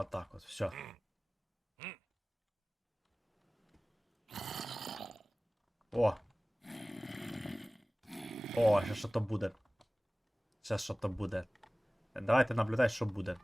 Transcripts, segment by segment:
Отак от, все. О! О, ще що то буде. Ще що то буде. Давайте наблюдай, що буде.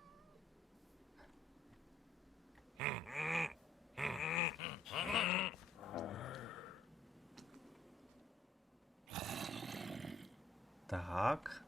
Так.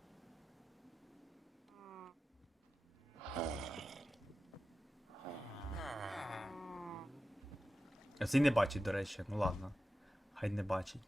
А Цей не бачить, до речі, ну ладно. Хай не бачить.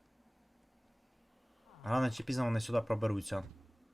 Рано чи пізно вони сюди проберуться,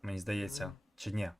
мені здається. Чи ні?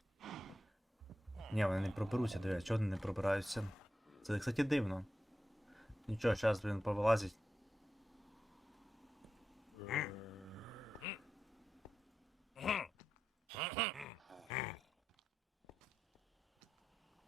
Ні, вони не проберуться, дивись, чого вони не пробираються? Це, кстати, дивно. Нічого, зараз він повилазить.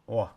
О,